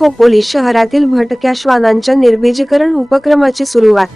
खोपोली शहरातील भटक्या श्वानांच्या निर्बीजीकरण उपक्रमाची सुरुवात.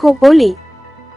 खोपोली.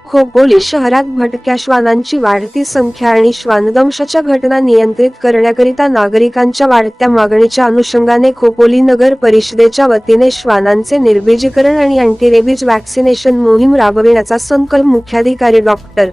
खोपोली शहरात भटक्या श्वानांची वाढती संख्या आणि श्वानदंशाच्या घटना नियंत्रित करण्याकरिता नागरिकांच्या वाढत्या मागणीच्या अनुषंगाने खोपोली नगर परिषदेच्या वतीने श्वानांचे निर्बीजीकरण आणि अँटीरेबीज वॅक्सिनेशन मोहीम राबविण्याचा संकल्प मुख्याधिकारी डॉक्टर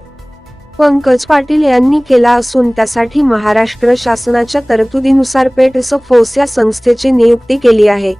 पंकज पाटील यांनी केला असून त्यासाठी महाराष्ट्र शासनाच्या तरतुदीनुसार पेट फोर्स या संस्थेची नियुक्ती केली आहे.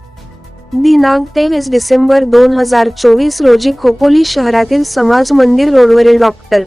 दिनांक तेवीस डिसेंबर दोन हजार चोवीस रोजी खोपोली शहरातील समाज मंदिर रोडवरील डॉक्टर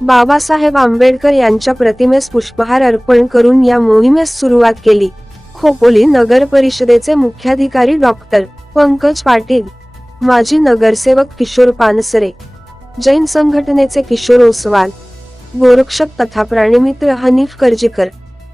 बाबासाहेब आंबेडकर यांच्या प्रतिमेस पुष्पहार अर्पण करून या मोहिमेस सुरुवात केली. खोपोली नगर परिषदेचे मुख्याधिकारी डॉक्टर पंकज पाटील माजी नगरसेवक किशोर पानसरे जैन संघटनेचे किशोर ओसवाल गोरक्षक तथा प्राणीमित्र हनीफ कर्जीकर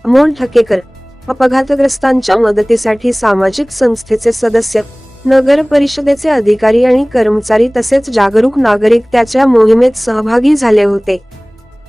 अमोल ठकेकर अपघातग्रस्तांच्या मदतीसाठी सामाजिक संस्थेचे सदस्य नगर परिषदेचे अधिकारी आणि कर्मचारी तसेच जागरूक नागरिक त्याच्या मोहिमेत सहभागी झाले होते.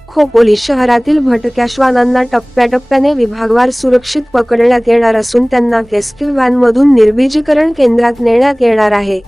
खोपोली शहरातील भटक्या श्वानांना टप्प्याटप्प्याने विभागवार सुरक्षित पकडण्यात येणार असून त्यांना रेस्क्यू व्हॅनमधून निर्बीजीकरण केंद्रात नेण्यात येणार आहे.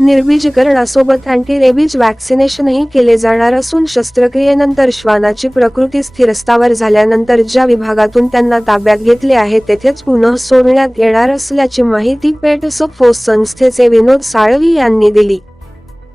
निर्बीजीकरणासोबत अँटी रेबीज वॅक्सिनेशनही केले जाणार असून शस्त्रक्रियेनंतर श्वानाची प्रकृती स्थिरस्तावर झाल्यानंतर ज्या विभागातून त्यांना ताब्यात घेतले आहे तेथेच पुनः सोडण्यात येणार असल्याची माहिती पेटसोफो संस्थेचे विनोद साळवी यांनी दिली.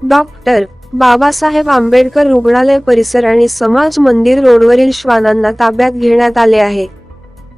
डॉक्टर बाबासाहेब आंबेडकर रुग्णालय परिसर आणि समाज मंदिर रोडवरील श्वानांना ताब्यात घेण्यात आले आहे.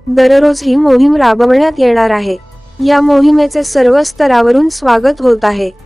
दररोज ही मोहीम राबवण्यात येणार आहे. या मोहिमेचे सर्व स्तरावरून स्वागत होत आहे.